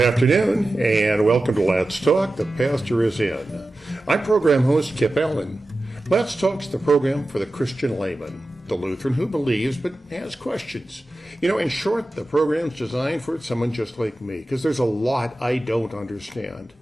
afternoon, and welcome to Let's Talk. The pastor is in. I'm program host Kip Allen. Let's Talk's the program for the Christian layman, the Lutheran who believes but has questions. You know, in short, the program's designed for someone just like me, because there's a lot I don't understand.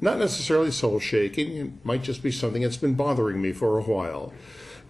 Not necessarily soul shaking, it might just be something that's been bothering me for a while.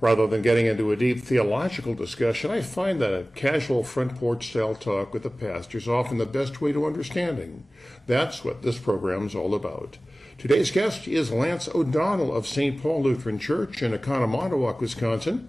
Rather than getting into a deep theological discussion, I find that a casual front porch style talk with the pastor is often the best way to understanding. That's what this program is all about. Today's guest is Lance O'Donnell of St. Paul Lutheran Church in Oconomowoc, Wisconsin.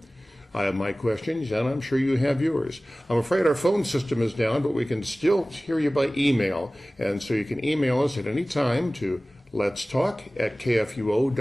I have my questions, and I'm sure you have yours. I'm afraid our phone system is down, but we can still hear you by email, and so you can email us at any time to let's talk at kfuo.org.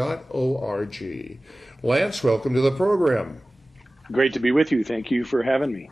Lance, welcome to the program. Great to be with you. Thank you for having me.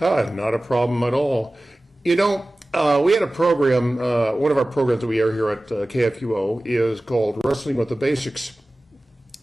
Ah, not a problem at all. You know, uh, we had a program, uh, one of our programs that we air here at uh, KFUO is called Wrestling with the Basics.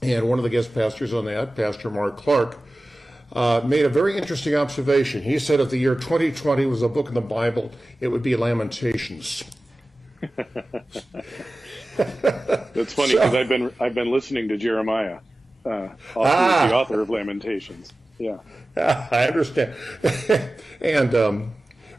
And one of the guest pastors on that, Pastor Mark Clark, uh, made a very interesting observation. He said if the year 2020 was a book in the Bible, it would be Lamentations. That's funny because so, I've been I've been listening to Jeremiah uh, ah. the author of Lamentations. Yeah, I understand. and um,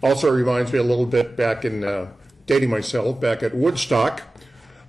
also reminds me a little bit back in uh, dating myself back at Woodstock.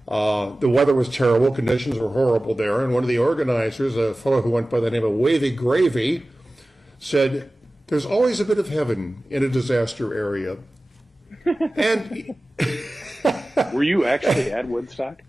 Uh, the weather was terrible, conditions were horrible there, and one of the organizers, a fellow who went by the name of Wavy Gravy, said, "There's always a bit of heaven in a disaster area." and were you actually at Woodstock?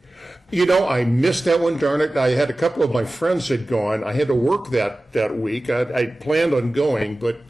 You know, I missed that one, darn it. I had a couple of my friends had gone. I had to work that, that week. I, I planned on going, but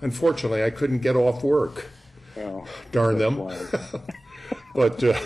unfortunately, I couldn't get off work. Oh, darn them. but, uh,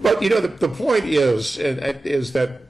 but you know, the, the point is, and, is that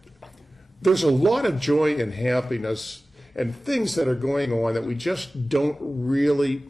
there's a lot of joy and happiness and things that are going on that we just don't really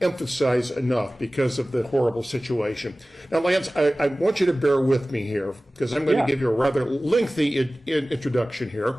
emphasize enough because of the horrible situation. Now, Lance, I, I want you to bear with me here because I'm going yeah. to give you a rather lengthy in, in introduction here.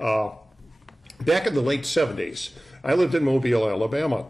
Uh, back in the late 70s, I lived in Mobile, Alabama.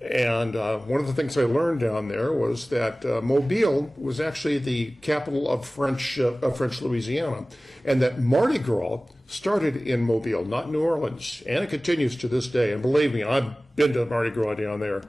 And uh, one of the things I learned down there was that uh, Mobile was actually the capital of French, uh, of French Louisiana, and that Mardi Gras started in Mobile, not New Orleans, and it continues to this day. And believe me, I've been to Mardi Gras down there.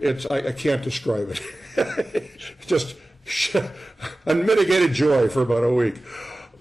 It's I, I can't describe it. Just unmitigated joy for about a week.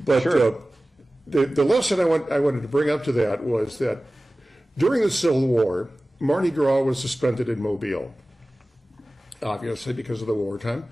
But sure. uh, the the lesson I want I wanted to bring up to that was that during the Civil War, Mardi Gras was suspended in Mobile, obviously because of the wartime.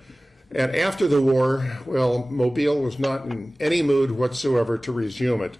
And after the war, well, Mobile was not in any mood whatsoever to resume it.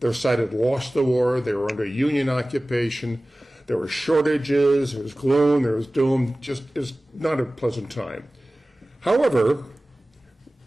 Their side had lost the war, they were under Union occupation, there were shortages, there was gloom, there was doom, just is not a pleasant time. However,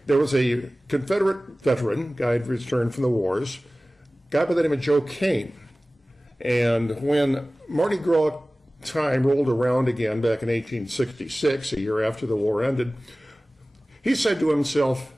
there was a Confederate veteran, guy had returned from the wars, guy by the name of Joe Kane. And when Mardi Gras time rolled around again back in 1866, a year after the war ended, he said to himself,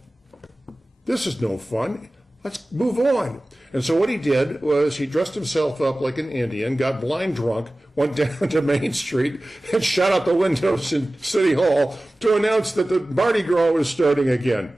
This is no fun. Let's move on. And so what he did was he dressed himself up like an Indian, got blind drunk, went down to Main Street, and shot out the windows in City Hall to announce that the Mardi Gras was starting again.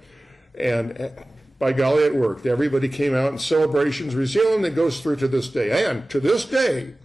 And eh, by golly, it worked. Everybody came out in celebrations resumed. It goes through to this day. And to this day,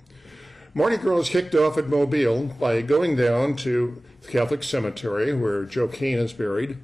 Mardi Gras is kicked off at Mobile by going down to the Catholic Cemetery where Joe Kane is buried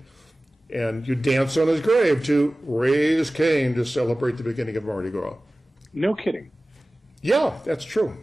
and you dance on his grave to raise Cain to celebrate the beginning of Mardi Gras. No kidding. Yeah, that's true.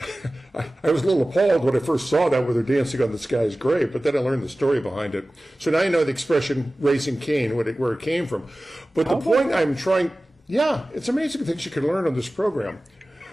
I, I, was a little appalled when I first saw that, where they're dancing on this guy's grave, but then I learned the story behind it. So now I know the expression raising Cain, where it, where it came from. But How the point I'm trying, yeah, it's amazing things you can learn on this program.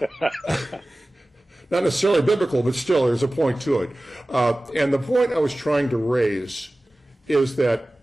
Not necessarily biblical, but still, there's a point to it. Uh, and the point I was trying to raise is that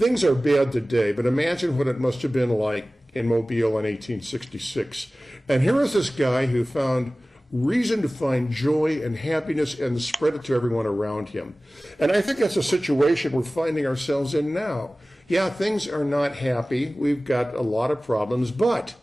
Things are bad today, but imagine what it must have been like in Mobile in 1866. And here is this guy who found reason to find joy and happiness and spread it to everyone around him. And I think that's a situation we're finding ourselves in now. Yeah, things are not happy. We've got a lot of problems, but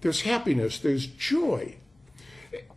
there's happiness, there's joy.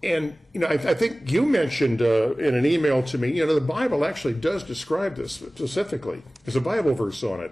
And you know, I, I think you mentioned uh, in an email to me, you know, the Bible actually does describe this specifically. There's a Bible verse on it.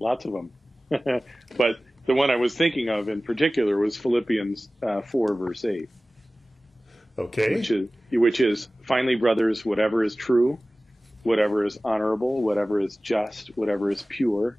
Lots of them, but the one I was thinking of in particular was Philippians uh, four verse eight. Okay. Which is which is finally, brothers, whatever is true, whatever is honorable, whatever is just, whatever is pure,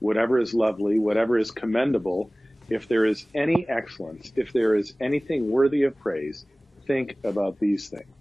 whatever is lovely, whatever is commendable, if there is any excellence, if there is anything worthy of praise, think about these things.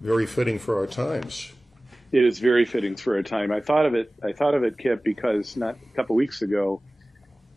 Very fitting for our times. It is very fitting for a time. I thought of it. I thought of it, Kip, because not a couple weeks ago,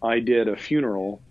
I did a funeral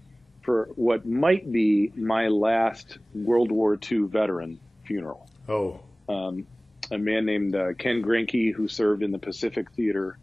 for what might be my last World War II veteran funeral. Oh. Um, a man named uh, Ken Grinke, who served in the Pacific Theater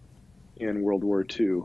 in World War II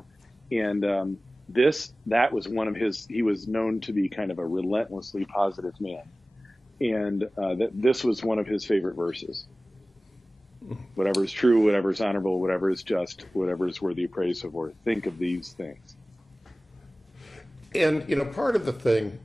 and um, this that was one of his. He was known to be kind of a relentlessly positive man, and uh, that this was one of his favorite verses. Whatever is true, whatever is honorable, whatever is just, whatever is worthy of praise, of or think of these things. And you know, part of the thing,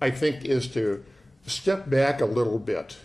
I think, is to step back a little bit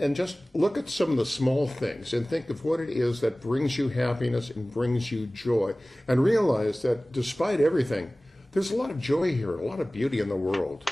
and just look at some of the small things and think of what it is that brings you happiness and brings you joy. And realize that despite everything there's a lot of joy here a lot of beauty in the world.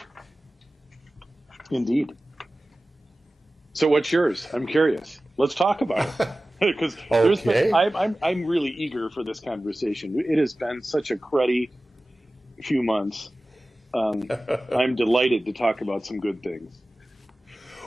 Indeed. So what's yours? I'm curious let's talk about it because okay. I'm, I'm, I'm really eager for this conversation it has been such a cruddy few months um, i'm delighted to talk about some good things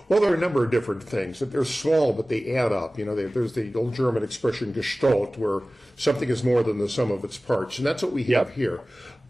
well, there are a number of different things. They're small, but they add up. You know, they, there's the old German expression Gestalt, where something is more than the sum of its parts, and that's what we have yep. here.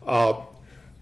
Uh,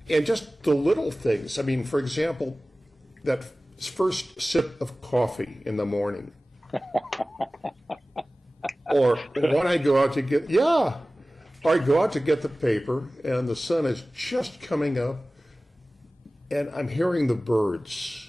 and just the little things. I mean, for example, that first sip of coffee in the morning, or when I go out to get yeah, I go out to get the paper, and the sun is just coming up, and I'm hearing the birds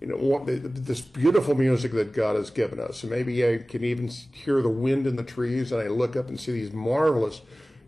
you know, this beautiful music that God has given us. And maybe I can even hear the wind in the trees, and I look up and see these marvelous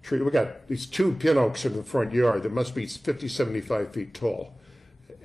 trees. We got these two pin oaks in the front yard that must be 50, 75 feet tall,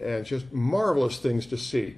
and just marvelous things to see.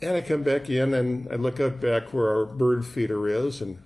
And I come back in and I look up back where our bird feeder is, and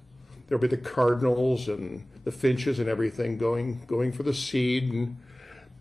there'll be the cardinals and the finches and everything going going for the seed. And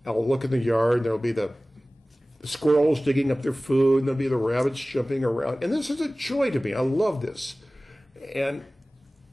I'll look in the yard, and there'll be the the squirrels digging up their food, and there'll be the rabbits jumping around. And this is a joy to me. I love this. And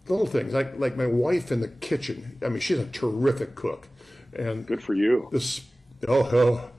little things like like my wife in the kitchen. I mean, she's a terrific cook. And good for you. This oh hell,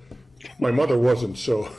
my mother wasn't so.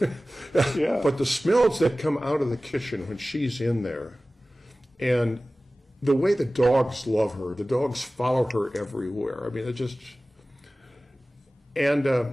yeah. But the smells that come out of the kitchen when she's in there, and the way the dogs love her, the dogs follow her everywhere. I mean, it just and. Uh,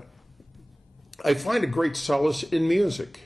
I find a great solace in music,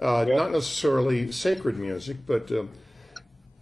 uh, yeah. not necessarily sacred music, but uh,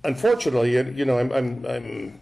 unfortunately, you know, I'm, I'm, I'm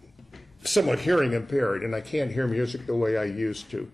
somewhat hearing impaired, and I can't hear music the way I used to.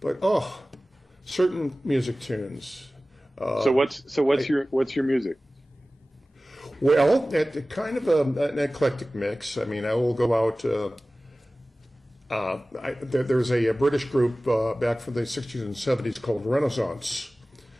But oh, certain music tunes. Uh, so what's so what's I, your what's your music? Well, it, kind of a, an eclectic mix. I mean, I will go out. Uh, uh, I, there, there's a, a, British group uh, back from the 60s and 70s called Renaissance,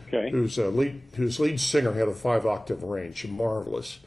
okay. whose lead whose lead singer had a five octave range, marvelous.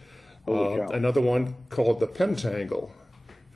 Uh, another one called the Pentangle,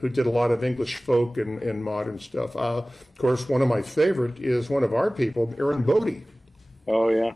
who did a lot of English folk and, and modern stuff. Uh, of course, one of my favorite is one of our people, Aaron Bodie. Oh yeah,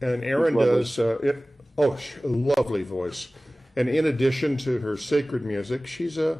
and Aaron does uh, it, oh lovely voice, and in addition to her sacred music, she's a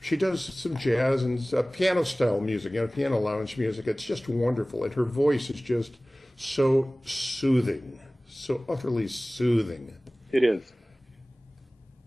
she does some jazz and uh, piano style music, you know, piano lounge music. It's just wonderful, and her voice is just so soothing, so utterly soothing. It is.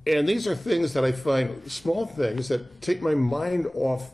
And these are things that I find small things that take my mind off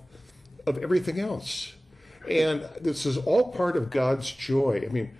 of everything else. And this is all part of God's joy. I mean,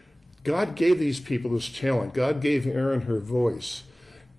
God gave these people this talent. God gave Aaron her voice.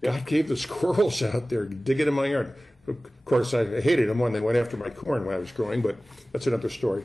God gave the squirrels out there digging in my yard. Of course, I hated them when they went after my corn when I was growing, but that's another story.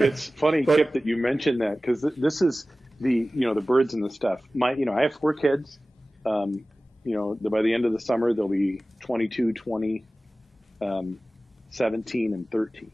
It's funny, but, Kip, that you mentioned that because th- this is the you know the birds and the stuff. My you know I have four kids. Um, you know the, by the end of the summer they'll be 22, 20, um, 17, and 13.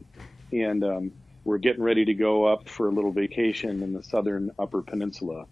And um, we're getting ready to go up for a little vacation in the southern Upper Peninsula.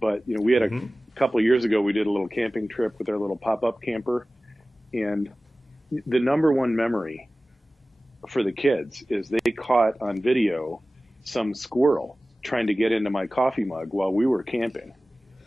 But you know, we had a mm-hmm. couple of years ago, we did a little camping trip with our little pop-up camper, and the number one memory for the kids is they caught on video some squirrel trying to get into my coffee mug while we were camping,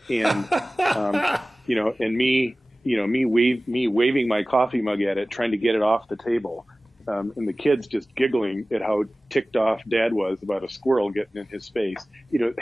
and um, you know, and me, you know, me wave me waving my coffee mug at it, trying to get it off the table, um, and the kids just giggling at how ticked off Dad was about a squirrel getting in his face, you know.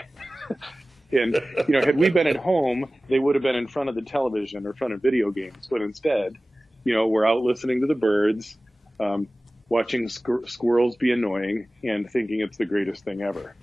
and you know, had we been at home, they would have been in front of the television or front of video games, but instead, you know, we're out listening to the birds. Um, watching squir- squirrels be annoying and thinking it's the greatest thing ever.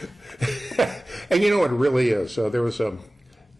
and you know what it really is? Uh, there was a.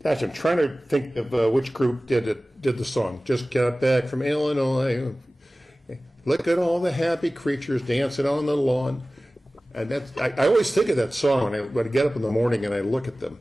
Gosh, I'm trying to think of uh, which group did it. Did the song? Just got back from Illinois. Look at all the happy creatures dancing on the lawn. And that's I, I always think of that song when I, when I get up in the morning and I look at them.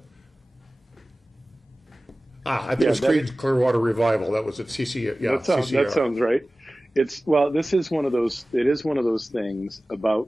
Ah, I think yeah, it was Creed's Clearwater Revival. That was at CC. Yeah, that sounds, that sounds right. It's well, this is one of those. It is one of those things about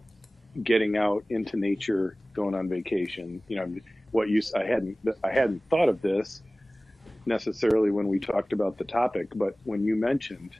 getting out into nature, going on vacation. You know, what you I hadn't I hadn't thought of this necessarily when we talked about the topic, but when you mentioned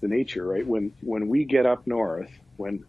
the nature, right? When when we get up north, when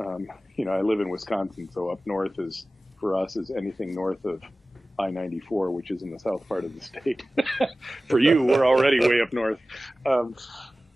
um, you know, I live in Wisconsin, so up north is for us is anything north of I-94, which is in the south part of the state. for you, we're already way up north. Um,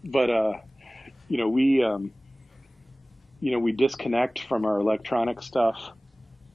but uh, you know, we, um, you know, we disconnect from our electronic stuff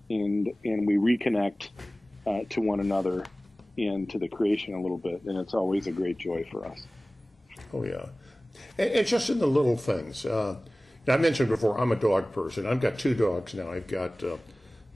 and, and we reconnect uh, to one another and to the creation a little bit. And it's always a great joy for us. Oh, yeah. And, and just in the little things. Uh, I mentioned before, I'm a dog person. I've got two dogs now. I've got uh,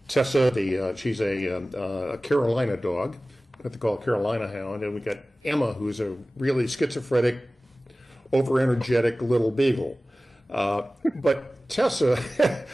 Tessa, the uh, she's a, um, uh, a Carolina dog, what they call a Carolina Hound, and we got Emma, who's a really schizophrenic over energetic little beagle. Uh, but Tessa,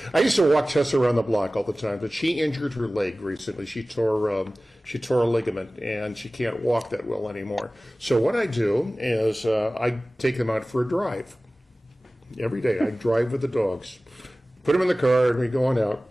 I used to walk Tessa around the block all the time, but she injured her leg recently. She tore um, she tore a ligament and she can't walk that well anymore. So what I do is uh, I take them out for a drive every day. I drive with the dogs, put them in the car, and we go on out.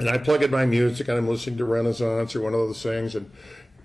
And I plug in my music, and I'm listening to Renaissance or one of those things, and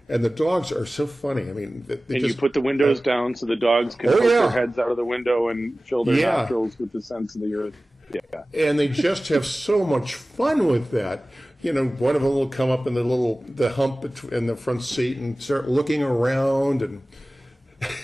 and the dogs are so funny. I mean, they, they and just, you put the windows uh, down so the dogs can oh, poke yeah. their heads out of the window and fill their yeah. nostrils with the scents of the earth. Yeah, and they just have so much fun with that. You know, one of them will come up in the little the hump in the front seat and start looking around, and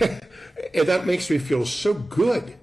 and that makes me feel so good.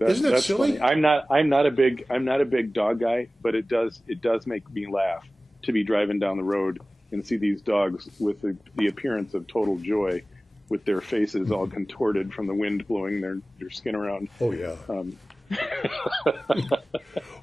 That, Isn't that silly? Funny. I'm not. I'm not a big. I'm not a big dog guy, but it does. It does make me laugh to be driving down the road and see these dogs with the, the appearance of total joy, with their faces all contorted from the wind blowing their, their skin around. Oh yeah. Um,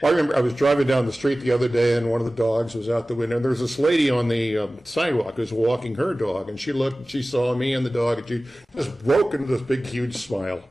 I remember I was driving down the street the other day, and one of the dogs was out the window. And there was this lady on the um, sidewalk who was walking her dog, and she looked, and she saw me and the dog, and she just broke into this big, huge smile.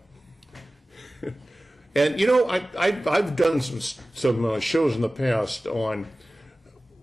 and you know, I, I I've done some some uh, shows in the past on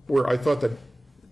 where I thought that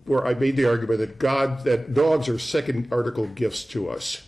where I made the argument that God, that dogs are second article gifts to us.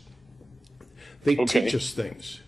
They okay. teach us things.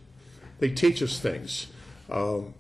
They teach us things. Um,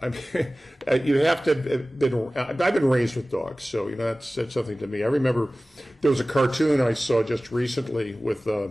I mean, you have to have been. I've been raised with dogs, so you know that's that's something to me. I remember there was a cartoon I saw just recently with uh,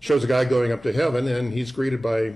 shows a guy going up to heaven, and he's greeted by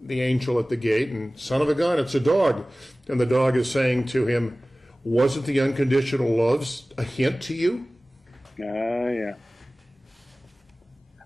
the angel at the gate, and son of a gun, it's a dog, and the dog is saying to him, wasn't the unconditional loves a hint to you? Ah, uh, yeah.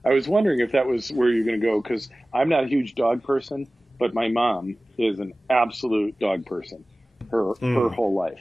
I was wondering if that was where you're going to go because I'm not a huge dog person, but my mom is an absolute dog person, her mm. her whole life,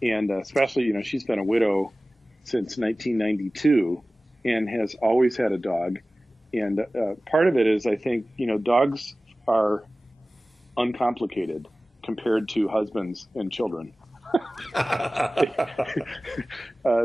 and uh, especially you know she's been a widow since 1992 and has always had a dog, and uh, part of it is I think you know dogs are uncomplicated compared to husbands and children. uh,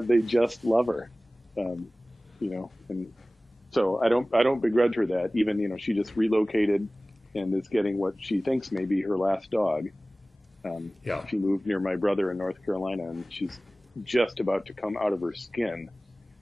they just love her, um, you know, and so I don't I don't begrudge her that. Even you know she just relocated and is getting what she thinks may be her last dog. Um, yeah. She moved near my brother in North Carolina, and she's just about to come out of her skin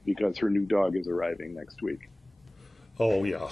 because her new dog is arriving next week. Oh yeah,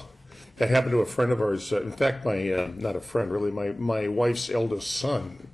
that happened to a friend of ours. Uh, in fact, my uh, not a friend really, my my wife's eldest son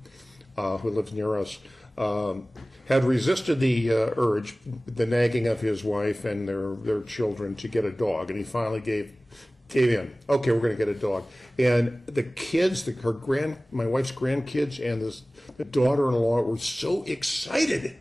uh, who lives near us, um, had resisted the uh, urge, the nagging of his wife and their, their children to get a dog, and he finally gave gave in. Okay, we're going to get a dog. And the kids, the, her grand, my wife's grandkids, and this the daughter-in-law were so excited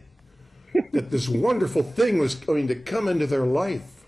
that this wonderful thing was going to come into their life.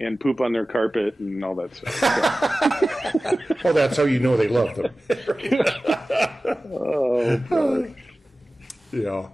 And poop on their carpet and all that stuff. Oh, that's how you know they love them. oh. Yeah.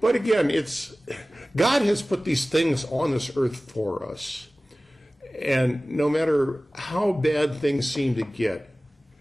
But again, it's God has put these things on this earth for us. And no matter how bad things seem to get,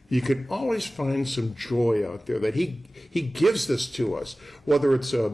you can always find some joy out there that he he gives this to us, whether it's a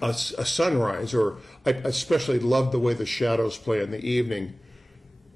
a, a sunrise or I especially love the way the shadows play in the evening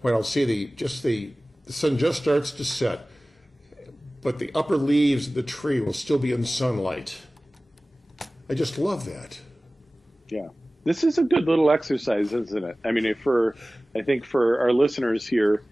when I'll see the just the the sun just starts to set, but the upper leaves of the tree will still be in sunlight. I just love that. Yeah. This is a good little exercise, isn't it? I mean, for I think for our listeners here,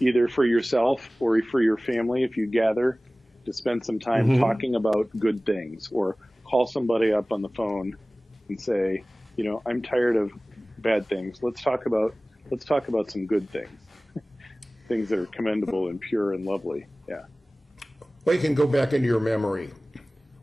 either for yourself or for your family, if you gather to spend some time mm-hmm. talking about good things, or call somebody up on the phone and say, you know, I'm tired of bad things. Let's talk about let's talk about some good things, things that are commendable and pure and lovely. Yeah. Well, you can go back into your memory.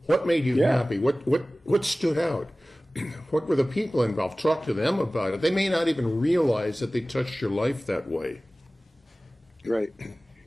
What made you yeah. happy? What what what stood out? what were the people involved? Talk to them about it. They may not even realize that they touched your life that way. Right.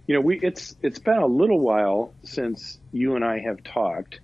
You know, we it's it's been a little while since you and I have talked,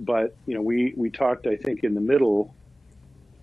but you know, we we talked I think in the middle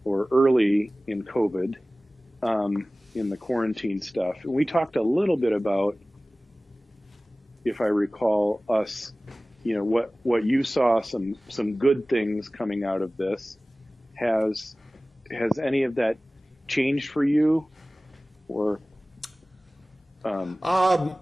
or early in COVID, um, in the quarantine stuff, and we talked a little bit about, if I recall, us, you know, what what you saw some some good things coming out of this, has has any of that changed for you, or? Um, um,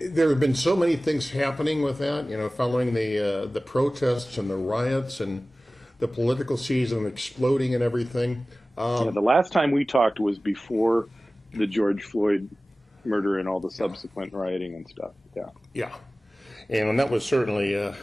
there have been so many things happening with that. You know, following the uh, the protests and the riots and the political season exploding and everything. Um, yeah, the last time we talked was before the George Floyd murder and all the subsequent rioting and stuff. Yeah. Yeah, and that was certainly uh,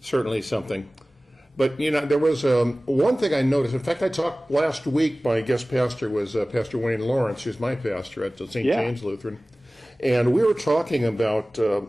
certainly something. But you know, there was um, one thing I noticed. In fact, I talked last week. My guest pastor was uh, Pastor Wayne Lawrence, who's my pastor at St. Yeah. James Lutheran, and we were talking about uh,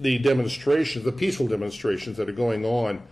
the demonstrations, the peaceful demonstrations that are going on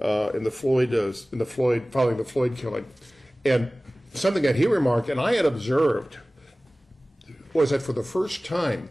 uh, in the Floyd, uh, in the Floyd, following the Floyd killing, and something that he remarked, and I had observed, was that for the first time,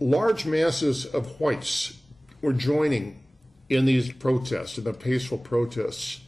large masses of whites were joining in these protests, in the peaceful protests,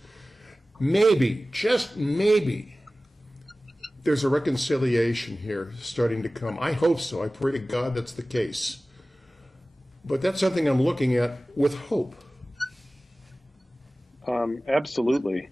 maybe, just maybe, there's a reconciliation here starting to come. I hope so. I pray to God that's the case. But that's something I'm looking at with hope. Um, absolutely.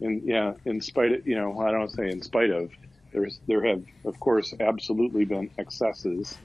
And yeah, in spite of, you know, I don't say in spite of, there's, there have, of course, absolutely been excesses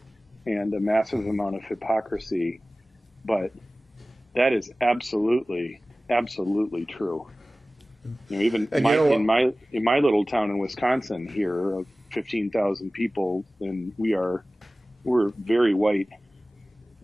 and a massive amount of hypocrisy. But that is absolutely, absolutely true. You know, even my, you know, in my in my little town in Wisconsin here of fifteen thousand people, and we are we're very white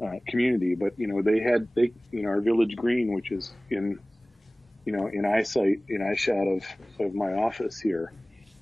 uh, community, but you know they had they you know our village green, which is in you know in eyesight in eyeshot of of my office here.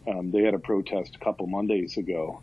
Um, they had a protest a couple Mondays ago,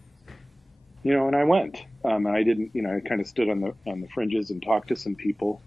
you know, and I went. Um, and I didn't, you know, I kind of stood on the on the fringes and talked to some people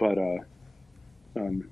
but uh, um,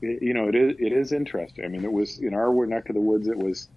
it, you know, it is it is interesting. I mean, it was in our neck of the woods. It was,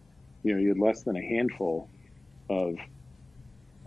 you know, you had less than a handful of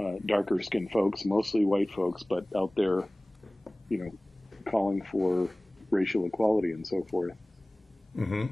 uh, darker skinned folks, mostly white folks, but out there, you know, calling for racial equality and so forth. Mm-hmm.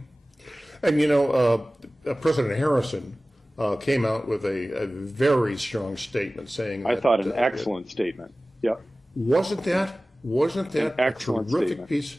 And you know, uh, President Harrison uh, came out with a, a, very strong statement saying. I thought an uh, excellent statement. Yep. Wasn't that? Wasn't that a terrific statement. piece?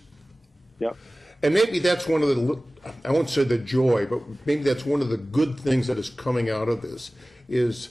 Yep. And maybe that's one of the, I won't say the joy, but maybe that's one of the good things that is coming out of this is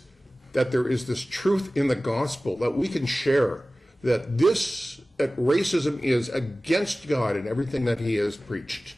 that there is this truth in the gospel that we can share that this, that racism is against God and everything that he has preached.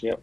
Yep.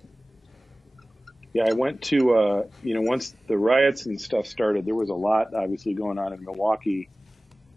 Yeah, I went to, uh, you know, once the riots and stuff started, there was a lot obviously going on in Milwaukee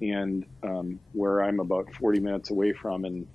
and um, where I'm about 40 minutes away from, and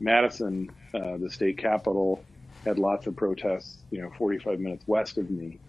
Madison, uh, the state capital, had lots of protests. You know, 45 minutes west of me,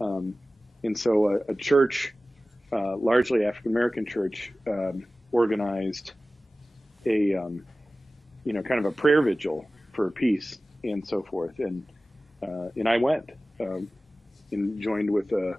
um, and so a, a church, uh, largely African American church, um, organized a um, you know kind of a prayer vigil for peace and so forth, and uh, and I went um, and joined with a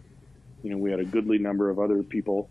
you know we had a goodly number of other people.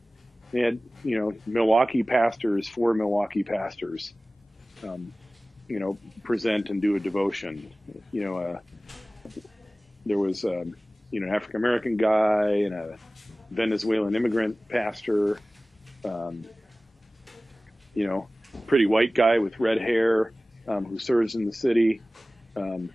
They had you know Milwaukee pastors, four Milwaukee pastors, um, you know present and do a devotion. You know, uh, there was um, you know an African American guy and a Venezuelan immigrant pastor. Um, you know, pretty white guy with red hair um, who serves in the city, um,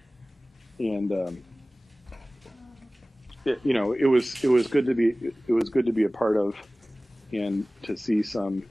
and um, it, you know, it was it was good to be it was good to be a part of, and to see some.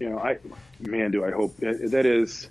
You know, I man, do I hope that, that is,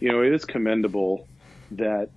you know, it is commendable that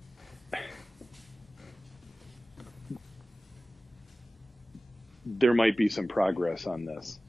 there might be some progress on this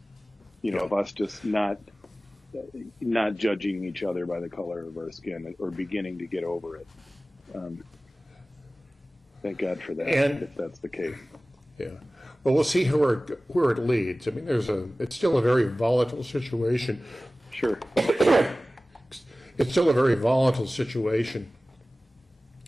you know, Yeah. of us just not not judging each other by the color of our skin or beginning to get over it. Um, thank God for that. And- if that's the case, Yeah. Well, we'll see where it, where it leads. I mean, there's a, it's still a very volatile situation. sure. It's still a very volatile situation.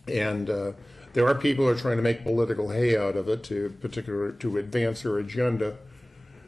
And uh, there are people who are trying to make political hay out of it to particular to advance their agenda.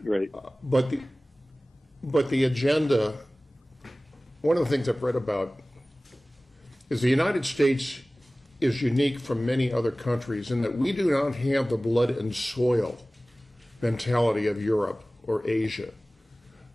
Right. But the, but the agenda, one of the things I've read about is the United States is unique from many other countries in that we do not have the blood and soil mentality of Europe or Asia.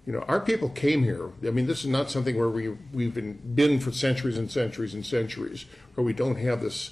You know, our people came here. I mean, this is not something where we we've been been for centuries and centuries and centuries, where we don't have this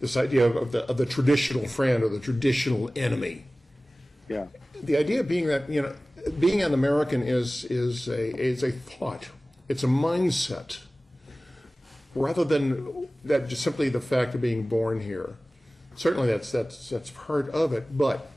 this idea of the of the traditional friend or the traditional enemy Yeah. the idea being that you know being an American is is a is a thought. It's a mindset rather than that just simply the fact of being born here. Certainly, that's that's that's part of it. But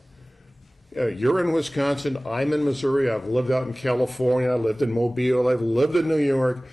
uh, you're in Wisconsin. I'm in Missouri. I've lived out in California. I lived in Mobile. I've lived in New York,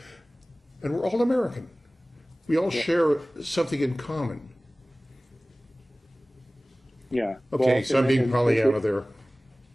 and we're all American. We all share something in common. Yeah. Okay, Well, so I'm being and- Pollyanna there.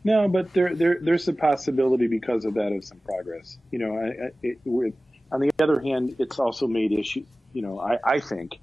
No, but there, there, there's a possibility because of that of some progress. You know, I, I, it, with, on the other hand, it's also made issue. You know, I, I think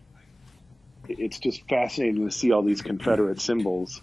it's just fascinating to see all these Confederate symbols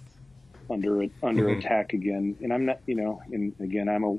under under Mhm. attack again. And I'm not, you know, and again, I'm a,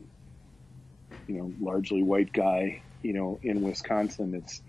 you know, largely white guy. You know, in Wisconsin, it's,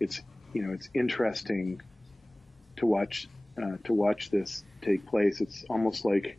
it's, you know, it's interesting to watch uh, to watch this take place. It's almost like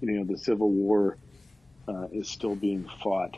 you know the Civil War uh, is still being fought,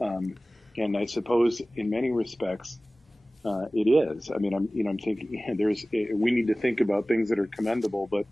um, and I suppose in many respects uh, it is. I mean, I'm you know I'm thinking there's we need to think about things that are commendable, but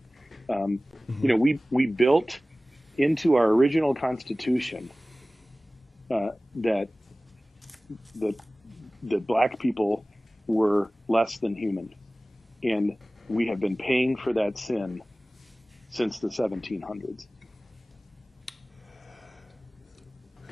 um, you know we we built into our original Constitution uh, that the, that black people were less than human, and we have been paying for that sin since the 1700s.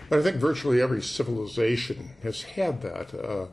But I think virtually every civilization has had that. Uh,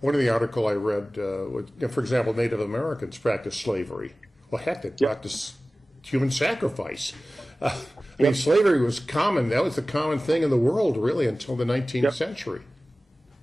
one of the article I read, uh, was, you know, for example, Native Americans practiced slavery. Well, heck, they practiced human sacrifice. Uh, I mean, slavery was common. That was the common thing in the world, really, until the 19th Yep. century.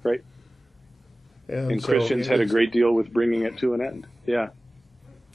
Right. And so Christians had a great deal with bringing it to an end. Yeah.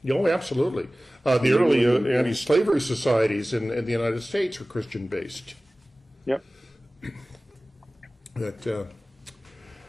Oh, absolutely. Uh, the early uh, anti-slavery societies in, in the United States were Christian-based. Yep. That uh,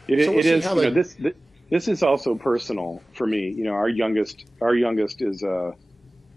It, So we'll it is. You know, they- this th- this is also personal for me. You know, our youngest our youngest is a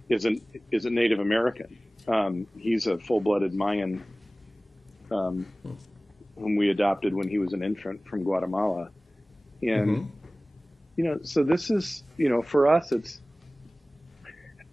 is an is a Native American. Um, he's a full blooded Mayan, um, whom we adopted when he was an infant from Guatemala, and Mhm. you know, so this is you know for us it's.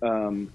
Um,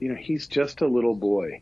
you know, he's just a little boy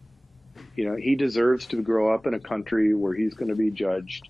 you know, he deserves to grow up in a country where he's going to be judged,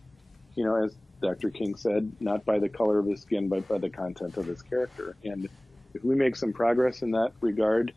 you know, as Dr. King said, not by the color of his skin, but by the content of his character. And if we make some progress in that regard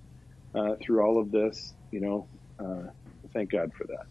uh, through all of this, you know, uh, thank God for that.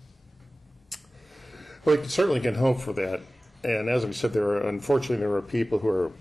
Well, we certainly can hope for that. And as we said, there are unfortunately there are people who are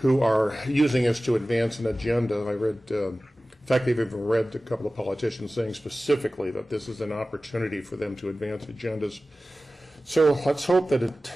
who are using us to advance an agenda. I read, in fact, they've even read a couple of politicians saying specifically that this is an opportunity for them to advance agendas. So let's hope that it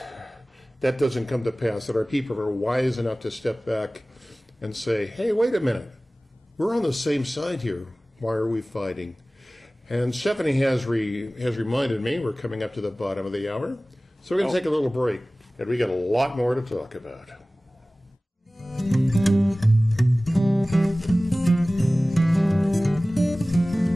that doesn't come to pass. That our people are wise enough to step back and say, "Hey, wait a minute, we're on the same side here. Why are we fighting?" And Stephanie has re, has reminded me we're coming up to the bottom of the hour, so we're going to oh. take a little break, and we got a lot more to talk about.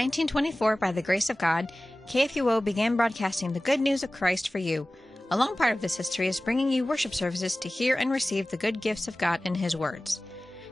1924, by the grace of God, KFUO began broadcasting the good news of Christ for you. A long part of this history is bringing you worship services to hear and receive the good gifts of God in His words.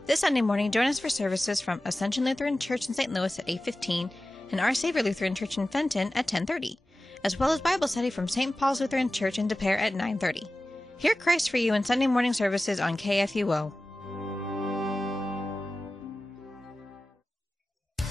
This Sunday morning, join us for services from Ascension Lutheran Church in St. Louis at 8:15 and Our Savior Lutheran Church in Fenton at 10:30, as well as Bible study from St. Paul's Lutheran Church in Des Peres at 9:30. Hear Christ for you in Sunday morning services on KFUO.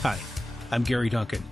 Hi. I'm Gary Duncan.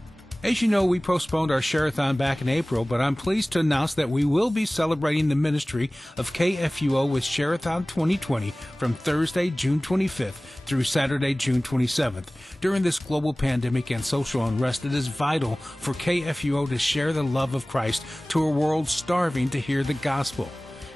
As you know, we postponed our Shareathon back in April, but I'm pleased to announce that we will be celebrating the ministry of KFUO with Shareathon 2020 from Thursday, June 25th through Saturday, June 27th. During this global pandemic and social unrest, it is vital for KFUO to share the love of Christ to a world starving to hear the gospel.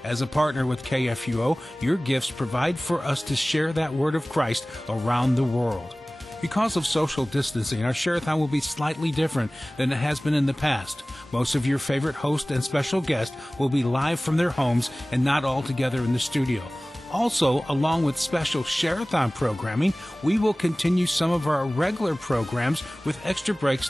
As a partner with KFUO, your gifts provide for us to share that word of Christ around the world. Because of social distancing, our Shareathon will be slightly different than it has been in the past. Most of your favorite host and special guest will be live from their homes and not all together in the studio. Also, along with special Shareathon programming, we will continue some of our regular programs with extra breaks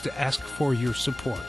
to ask for your support.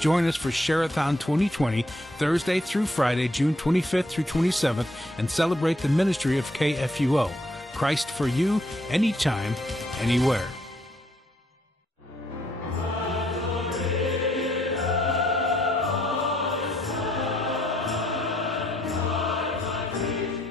Join us for Shareathon 2020, Thursday through Friday, June 25th through 27th, and celebrate the ministry of KFUO. Christ for you, anytime, anywhere.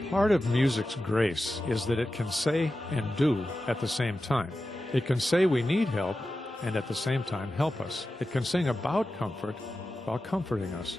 Part of music's grace is that it can say and do at the same time. It can say we need help and at the same time help us. It can sing about comfort while comforting us.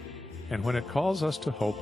And when it calls us to hope,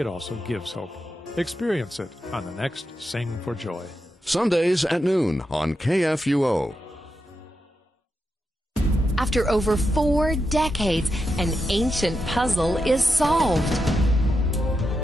it also gives hope. Experience it on the next Sing for Joy. Sundays at noon on KFUO. After over four decades, an ancient puzzle is solved.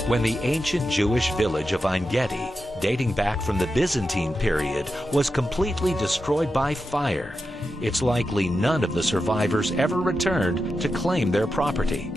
When the ancient Jewish village of Ein Gedi, dating back from the Byzantine period, was completely destroyed by fire, it's likely none of the survivors ever returned to claim their property.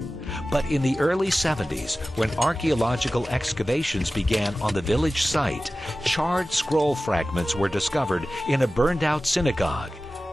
But in the early 70s, when archaeological excavations began on the village site, charred scroll fragments were discovered in a burned out synagogue,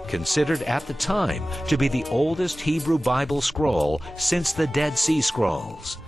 considered at the time to be the oldest Hebrew Bible scroll since the Dead Sea Scrolls.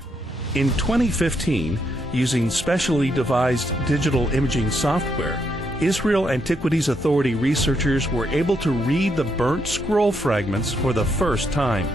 In 2015, using specially devised digital imaging software, Israel Antiquities Authority researchers were able to read the burnt scroll fragments for the first time.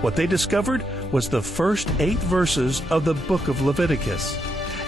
What they discovered was the first eight verses of the book of Leviticus.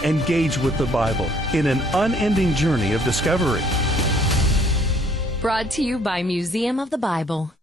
Engage with the Bible in an unending journey of discovery. Brought to you by Museum of the Bible.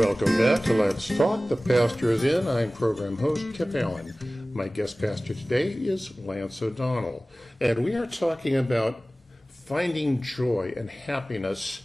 welcome back to Let's Talk. The pastor is in. I'm program host Kip Allen. My guest pastor today is Lance O'Donnell, and we are talking about finding joy and happiness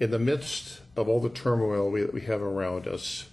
in the midst of all the turmoil we, that we have around us.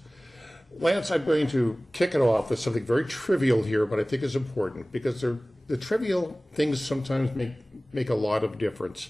Lance, I'm going to kick it off with something very trivial here, but I think is important because the trivial things sometimes make make a lot of difference.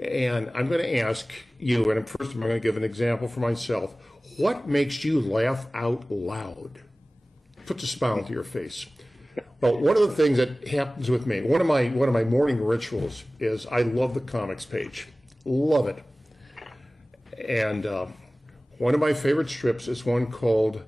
And I'm going to ask you, and first I'm going to give an example for myself. What makes you laugh out loud? Puts a smile to your face. Well, one of the things that happens with me, one of my one of my morning rituals is I love the comics page, love it. And uh, one of my favorite strips is one called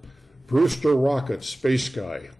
Brewster Rocket, Space Guy.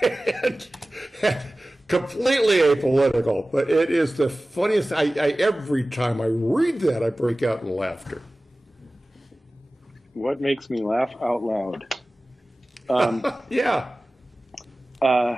and, completely apolitical, but it is the funniest. I, I every time I read that, I break out in laughter. What makes me laugh out loud? Um, yeah. Uh,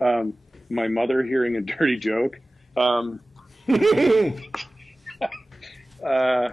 um, my mother hearing a dirty joke. Um, uh,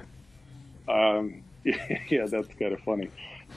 um, yeah, that's kind of funny.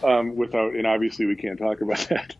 Um, without, and obviously we can't talk about that.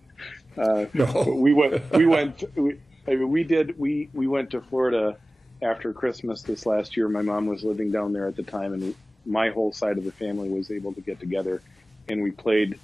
Uh, no. we went, we went, we, I mean, we did, we, we went to Florida after Christmas this last year. My mom was living down there at the time and my whole side of the family was able to get together and we played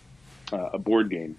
uh, a board game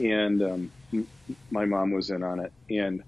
and, um, m- my mom was in on it and,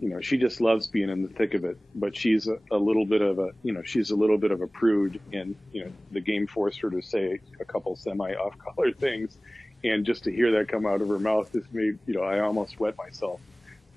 you know, she just loves being in the thick of it, but she's a, a little bit of a, you know, she's a little bit of a prude and, you know, the game forced her to say a couple semi off color things. And just to hear that come out of her mouth just made, you know, I almost wet myself.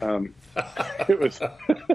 Um, it was,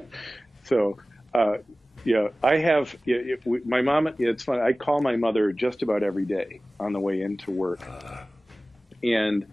so, uh, yeah, I have, yeah, we, my mom, yeah, it's fun. I call my mother just about every day on the way into work. And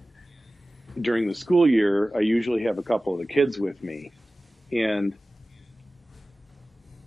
during the school year, I usually have a couple of the kids with me and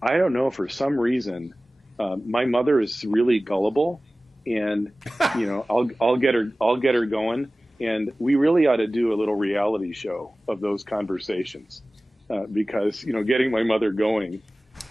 I don't know for some reason, uh, my mother is really gullible, and you know, I'll I'll get her I'll get her going, and we really ought to do a little reality show of those conversations, uh, because you know, getting my mother going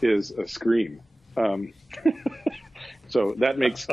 is a scream. Um, so that makes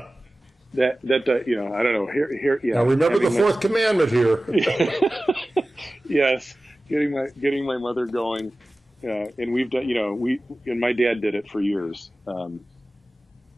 that that uh, you know I don't know here here yeah. Now remember the fourth commandment here. yes, getting my getting my mother going, uh, and we've done. You know, we and my dad did it for years. Um,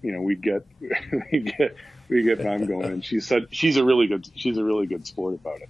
you know, we get we get we get mom going, and she said she's a really good she's a really good sport about it.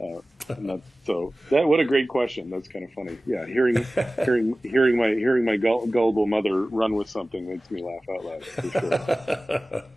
Uh, that, so that what a great question. That's kind of funny. Yeah, hearing hearing hearing my hearing my gull, gullible mother run with something makes me laugh out loud for sure.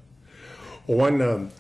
One um,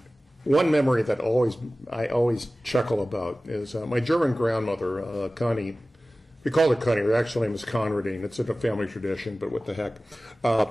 one memory that always I always chuckle about is uh, my German grandmother, uh, Connie. We called her Connie. Her actual name is Conradine. It's a family tradition, but what the heck? Uh,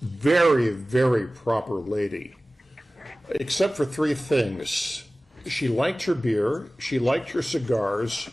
very, very proper lady, except for three things. She liked her beer. She liked her cigars.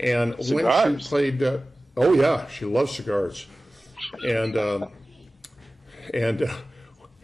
And when she played, uh, oh yeah, she loves cigars. And um, and uh,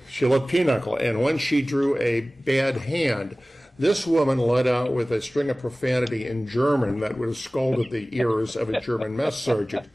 she loved pinochle. And when she drew a bad hand, this woman let out with a string of profanity in German that would have scalded the ears of a German mess sergeant.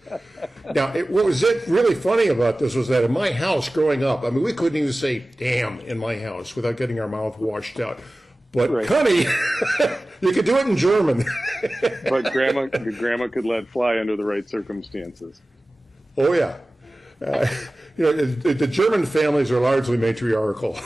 Now, it, what was it really funny about this was that in my house growing up, I mean, we couldn't even say "damn" in my house without getting our mouth washed out. But Right. Connie, you could do it in German. but grandma grandma could let fly under the right circumstances. Oh yeah. Uh, you know, the, the German families are largely matriarchal.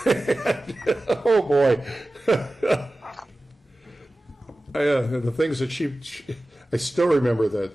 oh boy. I, uh, the things that she, she, I still remember that.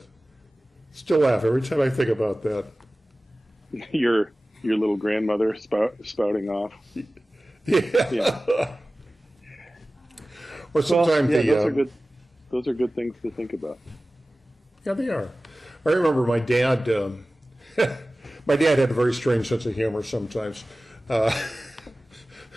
Still laugh every time I think about that. Your your little grandmother spout, spouting off. Yeah. Yeah. Or Well, sometimes yeah, the, those uh, are good. Those are good things to think about. Yeah, they are. I remember my dad. Um, my dad had a very strange sense of humor sometimes. Uh,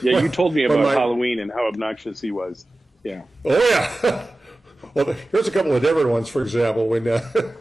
Yeah, you told me about my- Halloween and how obnoxious he was. Yeah. Oh yeah. well, here's a couple of different ones. For example, when uh,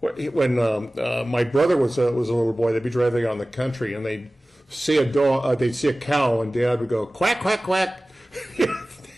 when um, uh, my brother was a, was a little boy, they'd be driving on the country and they'd see a dog, uh, they'd see a cow, and Dad would go quack quack quack.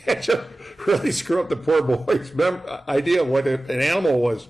that just really screw up the poor boy's mem- idea of what an animal was.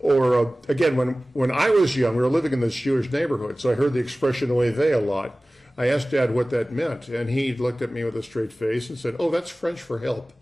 Or uh, again, when when I was young, we were living in this Jewish neighborhood, so I heard the expression "oy vey" a lot. I asked Dad what that meant, and he looked at me with a straight face and said, "Oh, that's French for help."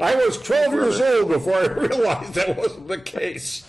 I was 12 years old before I realized that wasn't the case.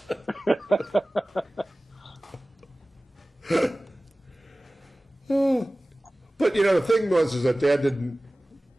but you know, the thing was is that Dad didn't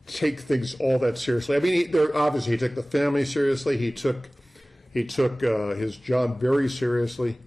take things all that seriously. I mean, he, there, obviously he took the family seriously. He took he took uh, his job very seriously.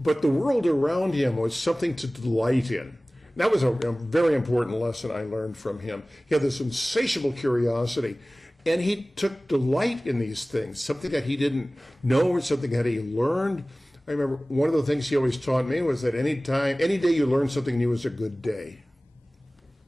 But the world around him was something to delight in. That was a, a very important lesson I learned from him. He had this insatiable curiosity, and he took delight in these things, something that he didn't know or something that he learned. I remember one of the things he always taught me was that any time, any day you learn something new is a good day.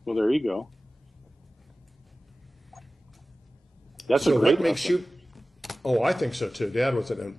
Well, there you go. That's so a great what makes lesson. you? Oh, I think so too. Dad was a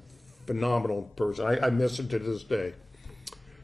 phenomenal person. I, I miss him to this day.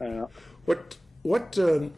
Uh, What what um,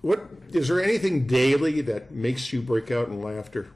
what is there anything daily that makes you break out in laughter?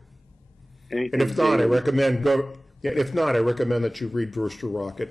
anything And if not, I recommend go. If not, I recommend that you read Brewster Rockit.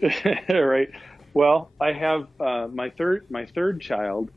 right. Well, I have uh, my third my third child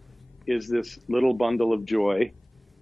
is this little bundle of joy.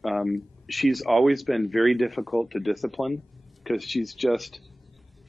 Um, she's always been very difficult to discipline because she's just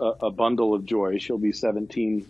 a, a bundle of joy. She'll be 17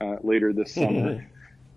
uh, later this summer,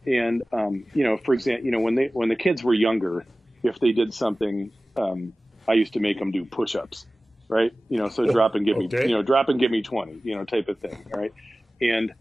and um, you know, for example, you know, when they when the kids were younger, if they did something, um, I used to make them do push-ups, right? You know, so drop and give me, you know, drop and give me 20, you know, type of thing, right? And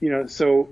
you know, so,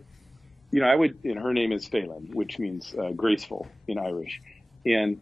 you know, I would, and her name is Phelan, which means uh, graceful in Irish. And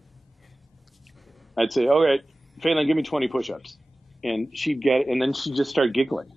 I'd say, all right, Phelan, give me 20 push-ups. And she'd get it, and then she'd just start giggling.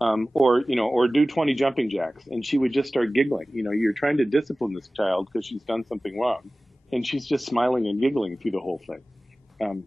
Um, or, you know, or do 20 jumping jacks. And she would just start giggling. You know, you're trying to discipline this child because she's done something wrong. And she's just smiling and giggling through the whole thing. Um,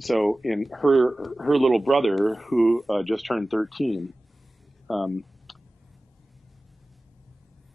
so in her, her little brother, who uh, just turned 13, um,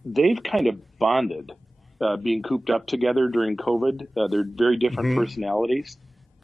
they've kind of bonded, uh, being cooped up together during COVID. Uh, they're very different personalities,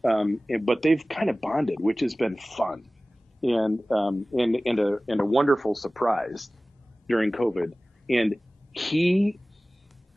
um, and, but they've kind of bonded, which has been fun, and um, and and a and a wonderful surprise during COVID. And he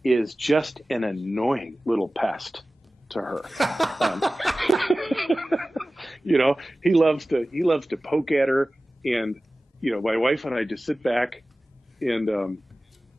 is just an annoying little pest to her. Um, you know, he loves to he loves to poke at her, and you know, my wife and I just sit back and um,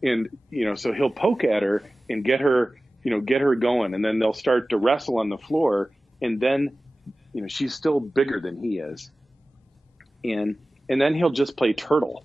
and you know so he'll poke at her and get her you know get her going and then they'll start to wrestle on the floor and then you know she's still bigger than he is and and then he'll just play turtle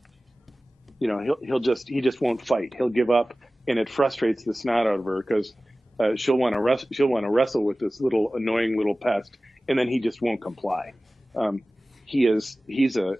you know he'll he'll just he just won't fight he'll give up and it frustrates the snot out of her because uh, she'll want to wrestle she'll want to wrestle with this little annoying little pest and then he just won't comply um, he is he's a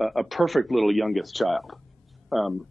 a, a perfect little youngest child um,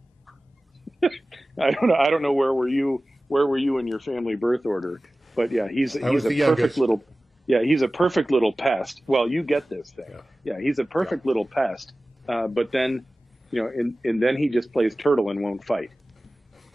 I don't know. I don't know where were you. Where were you in your family birth order? But yeah, he's I he's a perfect youngest. little. Yeah, he's a perfect little pest. Well, you get this thing. Yeah, he's a perfect little pest. Uh, but then, you know, and and then he just plays turtle and won't fight.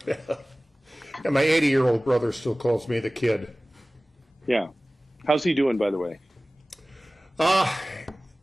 Yeah. And my 80 year old brother still calls me the kid. Yeah. How's he doing, by the way? Uh,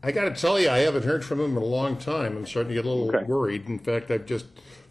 I got to tell you, I haven't heard from him in a long time. I'm starting to get a little Okay. worried. In fact, I've just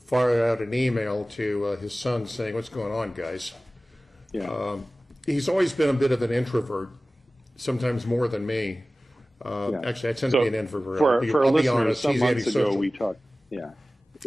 fired out an email to uh, his son saying, What's going on, guys? Yeah. He's always been a bit of an introvert, sometimes more than me. Uh, Yeah. Actually, I tend So to be an introvert. for I'll for our I'll listeners, honest. some months ago we talked. Yeah.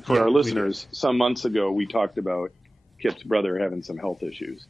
For Yeah, our listeners, some months ago we talked about Kip's brother having some health issues.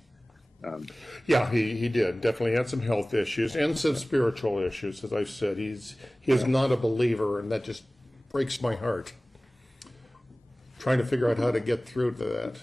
Yeah, he, he did. Definitely had some health issues and some spiritual issues. As I've said, he's he is not a believer, and that just breaks my heart. Trying to figure out how to get through to that,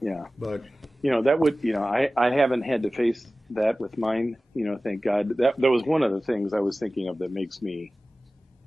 Yeah. but you know that would you know I, I haven't had to face that with mine you know thank god. That that was one of the things i was thinking of that makes me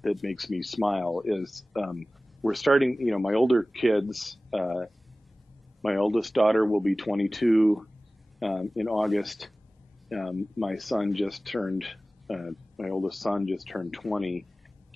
that makes me smile is um, we're starting you know my older kids uh, my oldest daughter will be 22 um, in august. Um, my son just turned uh, my oldest son just turned 20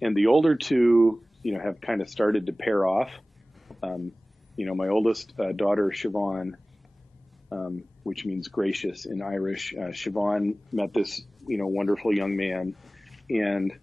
and the older two you know have kind of started to pair off. Um, you know my oldest uh, daughter siobhan um, which means gracious in Irish. Uh, Siobhan met this, you know, wonderful young man, and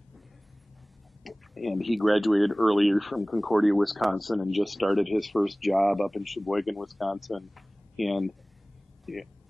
and he graduated earlier from Concordia, Wisconsin, and just started his first job up in Sheboygan, Wisconsin, and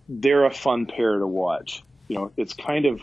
they're a fun pair to watch. You know, it's kind of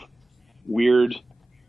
weird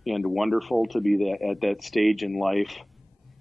and wonderful to be that at that stage in life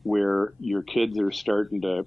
where your kids are starting to,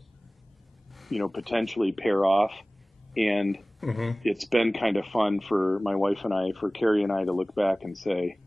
you know, potentially pair off, and it's been kind of fun for my wife and I, for Carrie and I, to look back and say,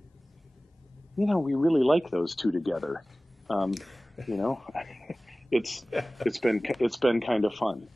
you know, we really like those two together. Um, you know, it's it's been it's been kind of fun.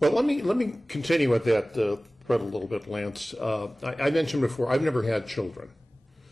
Well, let me let me continue with that uh, thread a little bit, Lance. Uh, I, I mentioned before I've never had children,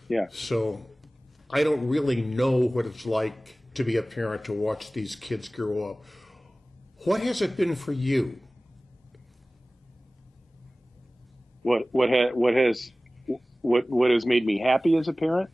Yeah, so I don't really know what it's like to be a parent to watch these kids grow up. What has it been for you? What what ha, what has what what has made me happy as a parent?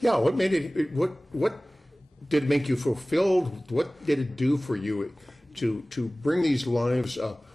Yeah, what made it? What what did it make you fulfilled? What did it do for you to to bring these lives up?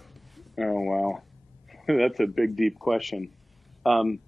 Oh wow, that's a big deep question. Um,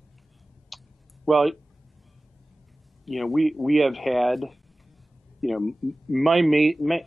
well, you know, we we have had, you know, my ma- my,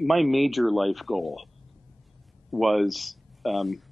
my major life goal was um,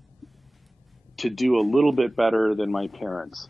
to do a little bit better than my parents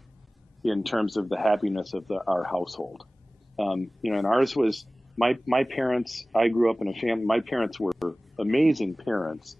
in terms of the happiness of the, our household. Um, you know, and ours was my my parents. I grew up in a family. My parents were amazing parents.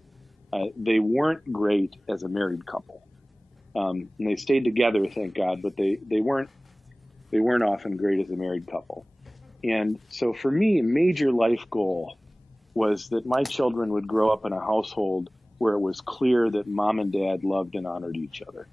Uh, they weren't great as a married couple, um, and they stayed together, thank God. But they they weren't they weren't often great as a married couple. And so for me, a major life goal was that my children would grow up in a household where it was clear that mom and dad loved and honored each other.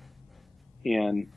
And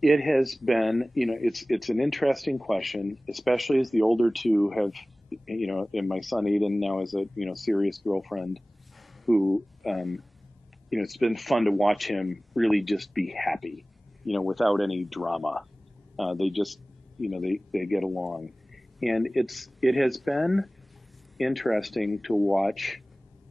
it has been, you know, it's it's an interesting question, especially as the older two have, you know, and my son Aiden now is a you know serious girlfriend, who, um, you know, it's been fun to watch him really just be happy you know, without any drama. Uh, they just, you know, they, they get along. And it's, it has been interesting to watch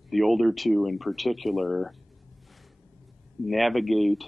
the older two in particular navigate,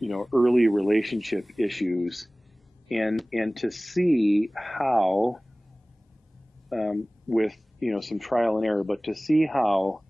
you know, early relationship issues and, and to see how, um, with, you know, some trial and error, but to see how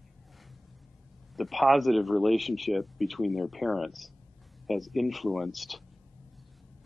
the positive relationship between their parents has influenced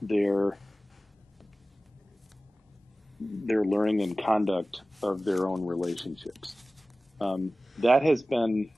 their their learning and conduct of their own relationships. Um, that has been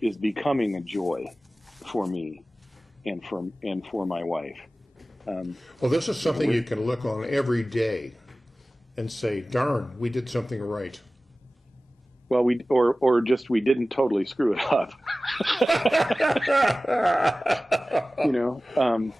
is becoming a joy for me and for and for my wife. Um, well, this is something you can look on every day and say, "Darn, we did something right." Well, we or or just we didn't totally screw it up. you know, um,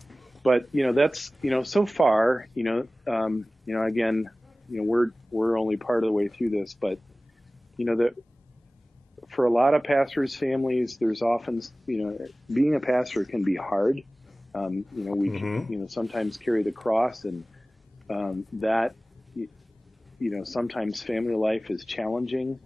but you know that's you know so far you know um, you know again you know we're we're only part of the way through this, but you know that for a lot of pastors' families, there's often you know being a pastor can be hard. Um, you know we mm-hmm. can, you know sometimes carry the cross and um, that you know sometimes family life is challenging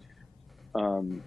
um,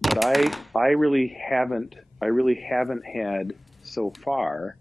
but I I really haven't I really haven't had so far,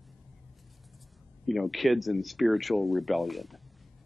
you know, kids in spiritual rebellion,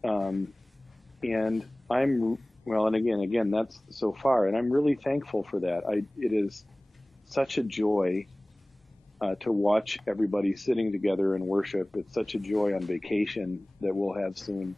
um, and I'm well, and again, again, that's so far, and I'm really thankful for that. I it is such a joy uh, to watch everybody sitting together and worship. It's such a joy on vacation that we'll have soon,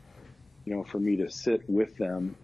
you know, for me to sit with them.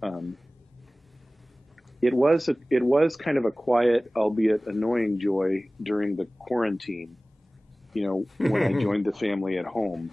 Um, it was a, it was kind of a quiet, albeit annoying joy during the quarantine. You know, when I joined the family at home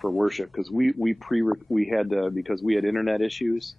for worship because we we pre we had uh, because we had internet issues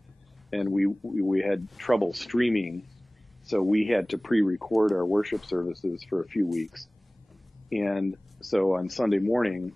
and we we had trouble streaming, so we had to pre-record our worship services for a few weeks, and so on Sunday morning,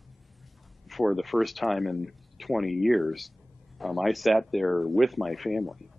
for the first time in 20 years, um, I sat there with my family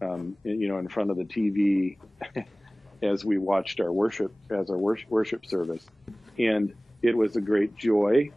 um, you know, in front of the TV as we watched our worship as our worship, service, and it was a great joy,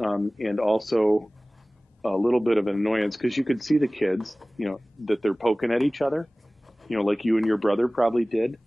um, and also a little bit of an annoyance because you could see the kids, you know, that they're poking at each other, you know, like you and your brother probably did.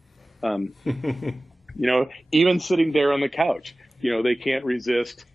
Um, you know, even sitting there on the couch, you know, they can't resist,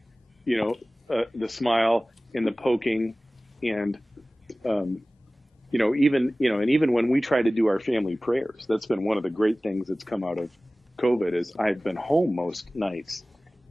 you know, uh, the smile and the poking and um, you know, even you know, and even when we try to do our family prayers, that's been one of the great things that's come out of COVID is I've been home most nights,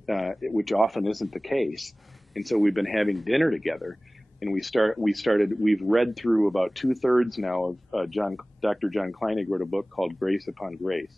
uh, which often isn't the case, and so we've been having dinner together, and we start we started we've read through about two thirds now of uh, John Dr. John Kleinig wrote a book called Grace Upon Grace,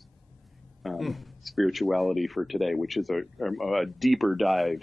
um, mm. spirituality for today, which is a, a deeper dive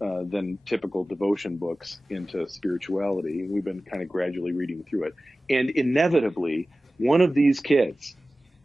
uh, than typical devotion books into spirituality. We've been kind of gradually reading through it. And inevitably, one of these kids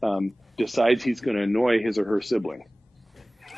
um, decides he's going to annoy his or her sibling.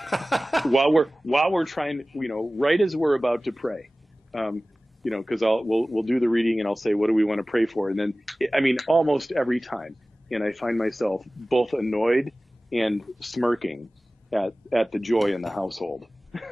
while we're while we're trying, you know, right as we're about to pray, um, you know, because I'll we'll we'll do the reading and I'll say, what do we want to pray for? And then, I mean, almost every time, and I find myself both annoyed and smirking at at the joy in the household.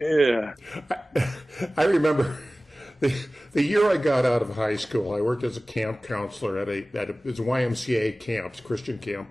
yeah, I remember the, the year I got out of high school. I worked as a camp counselor at a at a, YMCA camp, Christian camp,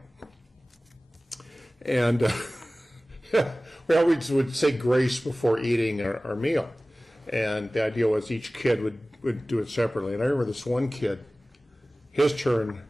and uh, we always would say grace before eating our, our meal. And the idea was each kid would, would do it separately. And I remember this one kid, his turn,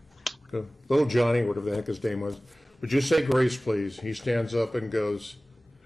little Johnny, whatever the heck his name was, would you say grace, please? He stands up and goes,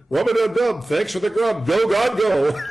Rub a dub thanks for the grub, go God go.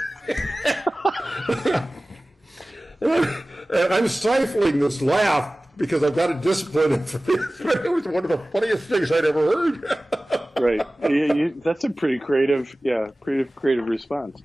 and I'm stifling this laugh because I've got to discipline him. For this. It was one of the funniest things I'd ever heard. right. Yeah, you, that's a pretty creative, yeah, creative, creative response.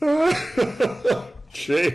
Gee.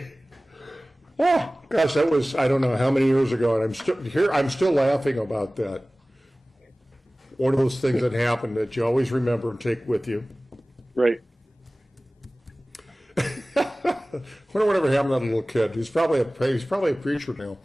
Oh gosh, that was I don't know how many years ago, and I'm still here. I'm still laughing about that. One of those things that happened that you always remember and take with you. Right. wonder whatever happened to that little kid. He's probably a he's probably a preacher now.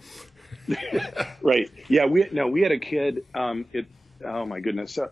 right. Yeah. We no. We had a kid. Um. It. Oh my goodness. So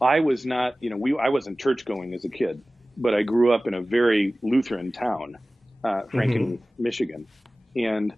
I was not. You know. We. I wasn't church going as a kid, but I grew up in a very Lutheran town, uh, Franken, mm-hmm. Michigan, and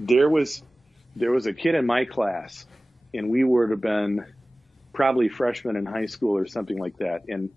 there was there was a kid in my class, and we would have been probably freshmen in high school or something like that, and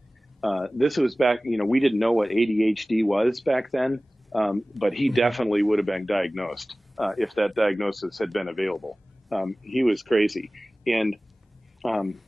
uh, this was back, you know, we didn't know what ADHD was back then, um, but he definitely would have been diagnosed uh, if that diagnosis had been available. Um, he was crazy. And um,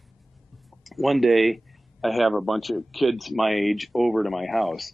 one day, I have a bunch of kids my age over to my house,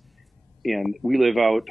and we live out,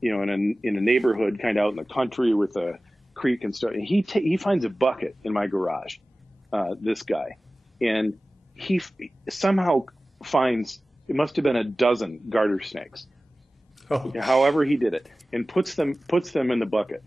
you know, in a in a neighborhood kind of out in the country with a creek and stuff. And he ta- he finds a bucket in my garage, uh, this guy, and he somehow finds it must have been a dozen garter snakes. Oh. However he did it, and puts them puts them in the bucket,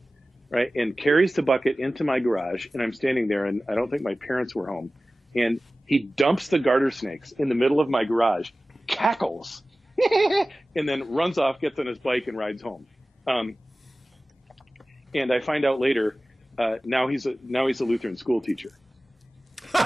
right, and carries the bucket into my garage, and I'm standing there, and I don't think my parents were home, and he dumps the garter snakes in the middle of my garage, cackles, and then runs off, gets on his bike, and rides home. Um, and I find out later, uh, now he's a now he's a Lutheran school teacher. you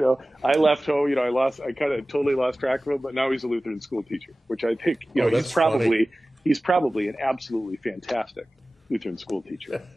know, I left home. You know, I lost. I kind of totally lost track of him. But now he's a Lutheran school teacher, which I think you know oh, he's probably funny. he's probably an absolutely fantastic Lutheran school teacher.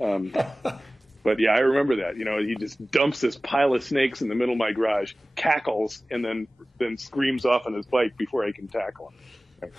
Um, but yeah, I remember that. You know, he just dumps this pile of snakes in the middle of my garage, cackles, and then then screams off on his bike before I can tackle him.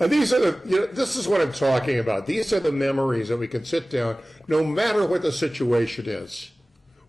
And these are the, you know, this is what I'm talking about. These are the memories that we can sit down, no matter what the situation is.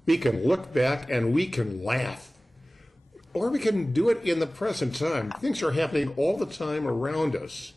We can look back and we can laugh. Or we can do it in the present time. Things are happening all the time around us.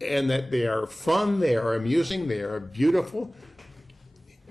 And that they are fun, they are amusing, they are beautiful.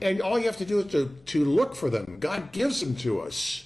And all you have to do is to, to look for them. God gives them to us.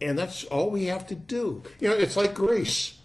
And that's all we have to do. You know, it's like grace.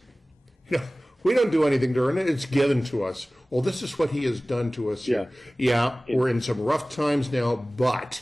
You know, we don't do anything to earn it. It's given to us. Well, this is what he has done to us yeah. Yeah, we're in some rough times now, but.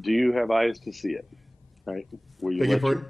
Do you have eyes to see it? Right? Will you Beg your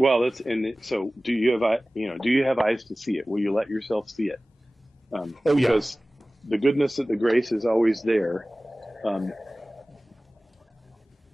well, that's and so. Do you have you know? Do you have eyes to see it? Will you let yourself see it? Um, oh yeah. Because the goodness of the grace is always there. Um,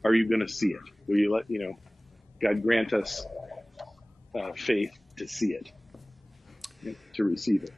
are you going to see it? Will you let you know? God grant us uh, faith to see it to receive it.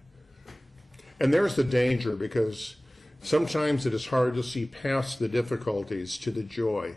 And there's the danger because sometimes it is hard to see past the difficulties to the joy.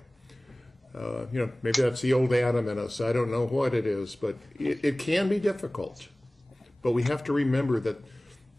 Uh, you know, maybe that's the old Adam in us. I don't know what it is, but it, it can be difficult. But we have to remember that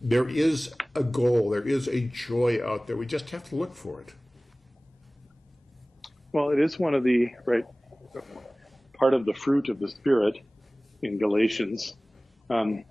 there is a goal, there is a joy out there. We just have to look for it. Well, it is one of the right part of the fruit of the spirit in Galatians. Um,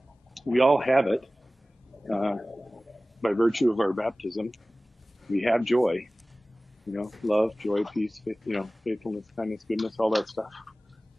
we all have it uh, by virtue of our baptism. We have joy, you know, love, joy, peace, faith, you know, faithfulness, kindness, goodness, all that stuff.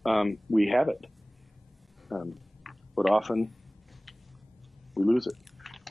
Um, we have it, um, but often we lose it.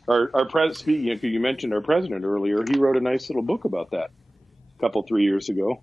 our our pres speaking you, you mentioned our president earlier. He wrote a nice little book about that a couple three years ago,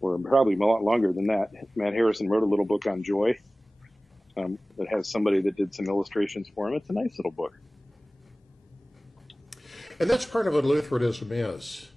or probably a lot longer than that. Matt Harrison wrote a little book on joy um, that has somebody that did some illustrations for him. It's a nice little book. And that's part of what Lutheranism is,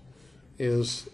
is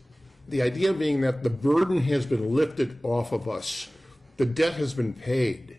the idea being that the burden has been lifted off of us. The debt has been paid.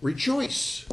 Rejoice.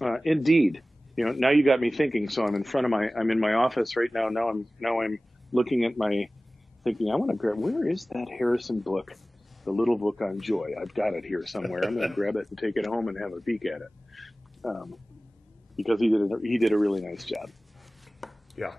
Uh, indeed. You know, now you got me thinking. So I'm in front of my, I'm in my office right now. Now I'm, now I'm looking at my, thinking, I want to grab, where is that Harrison book? The little book on joy. I've got it here somewhere. I'm going to grab it and take it home and have a peek at it. Um, because he did a, he did a really nice job. Yeah.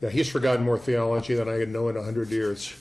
Yeah, he's forgotten more theology than I know in a hundred years.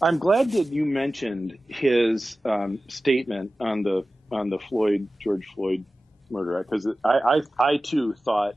I'm glad that you mentioned his um, statement on the on the Floyd George Floyd murder because I, I I too thought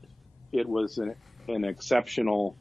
it was an an exceptional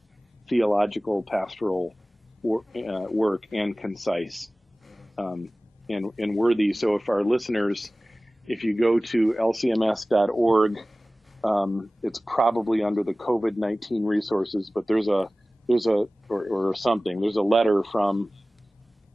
theological pastoral wor- uh, work and concise um, and and worthy. So if our listeners, if you go to lcms.org um, it's probably under the COVID nineteen resources, but there's a there's a or, or something. There's a letter from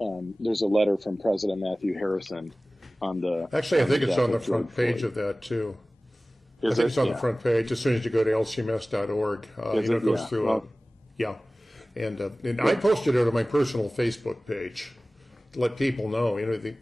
um, there's a letter from President Matthew Harrison on the. Actually, I think it's on the front page Floyd. of that too. Is I think it? it's on Yeah. the front page as soon as you go to lcms.org. Uh, you know, it? goes Yeah. through. Well- uh, yeah, and uh, and I posted it on my personal Facebook page to let people know. You know, the,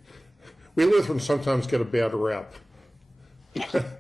we Lutherans sometimes get a bad rep.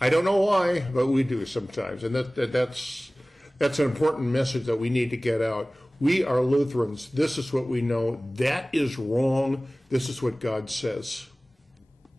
I don't know why, but we do sometimes, and that, that that's that's an important message that we need to get out. We are Lutherans. This is what we know. That is wrong. This is what God says.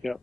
Yep.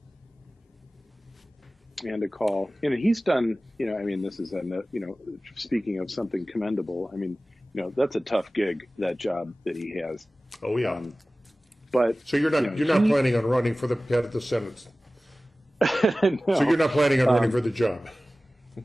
And a call, and he's done. You know, I mean, this is a you know, speaking of something commendable. I mean, you know, that's a tough gig that job that he has. Oh yeah. Um, but so you're not you know, you're not planning on running for the head of the Synod. no. So you're not planning on running Um, for the job.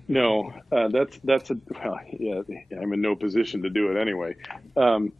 No, uh, that's that's a well, yeah. I'm in no position to do it anyway. Um,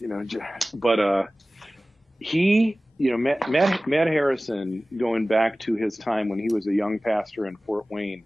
you know, but uh, he, you know, Matt, Matt Matt Harrison, going back to his time when he was a young pastor in Fort Wayne,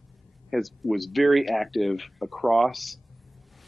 has was very active across.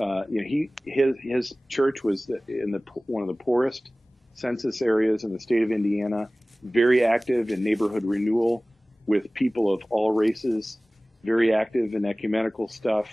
Uh, you know, he his his church was in the one of the poorest census areas in the state of Indiana. Very active in neighborhood renewal with people of all races very active in ecumenical stuff.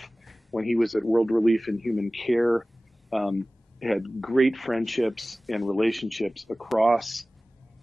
When he was at World Relief and Human Care, um, had great friendships and relationships across,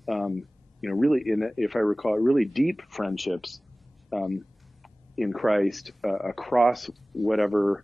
um, you know, really, in, if I recall, really deep friendships um, in Christ uh, across whatever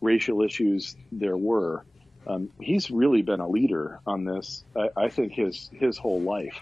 racial issues there were. Um, he's really been a leader on this. I, I think his his whole life.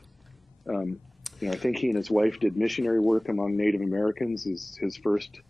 Um, you know, I think he and his wife did missionary work among Native Americans. Is his first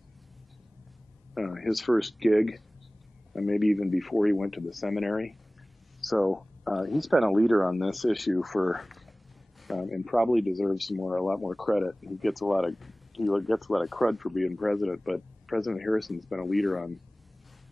uh, his first gig, and maybe even before he went to the seminary. So uh, he's been a leader on this issue for, um, and probably deserves more a lot more credit. He gets a lot of he gets a lot of crud for being president, but President Harrison's been a leader on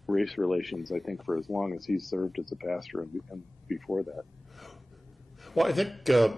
race relations. I think for as long as he's served as a pastor and, and before that. Well, I think uh,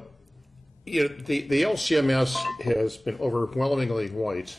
you know, the the LCMS has been overwhelmingly white,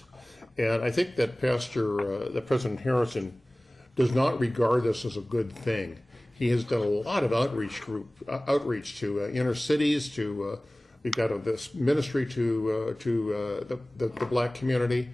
and I think that Pastor uh, that President Harrison does not regard this as a good thing. He has done a lot of outreach group uh, outreach to uh, inner cities. To uh, we've got uh, this ministry to uh, to uh, the, the the black community,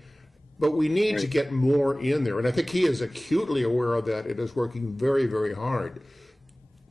but we need to get more in there. And I think he is acutely aware of that. It is working very very hard.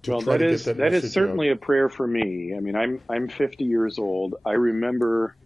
Well, that is that that is certainly out. a prayer for me. I mean, I'm I'm 50 years old. I remember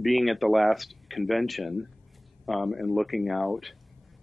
being at the last convention um, and looking out,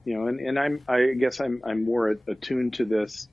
you know, and, and I'm I guess I'm I'm more attuned to this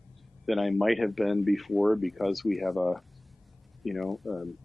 than I might have been before because we have a, you know, um,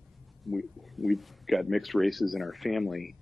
we we've got mixed races in our family,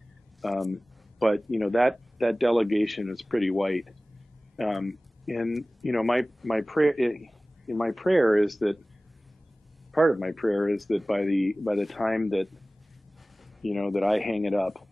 um, but you know that that delegation is pretty white, um, and you know my my prayer in my prayer is that part of my prayer is that by the by the time that you know that I hang it up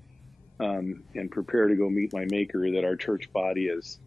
um, and prepare to go meet my maker that our church body is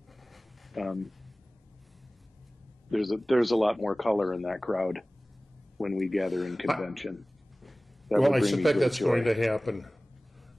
um, there's a there's a lot more color in that crowd when we gather in convention. That well, I suspect that's joy. going to happen.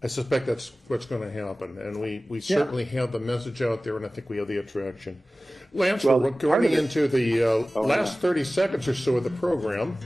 I suspect that's what's going to happen, and we, we certainly have the message out there, and I think we have the attraction. Lance, Well, we're going into the uh, Oh, last yeah. 30 seconds or so of the program,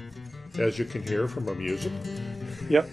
as you can hear from our music. Yep.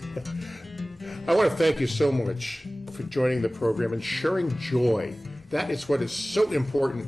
I want to thank you so much for joining the program and sharing joy. That is what is so important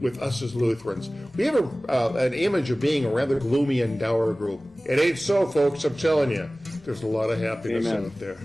with us as Lutherans. We have a, uh, an image of being a rather gloomy and dour group. It ain't so, folks. I'm telling you. There's a lot of happiness Amen. out there.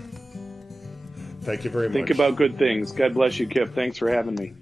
Thank you very much. Think about good things. God bless you, Kip. Thanks for having me.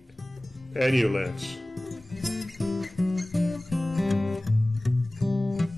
and you, Lance.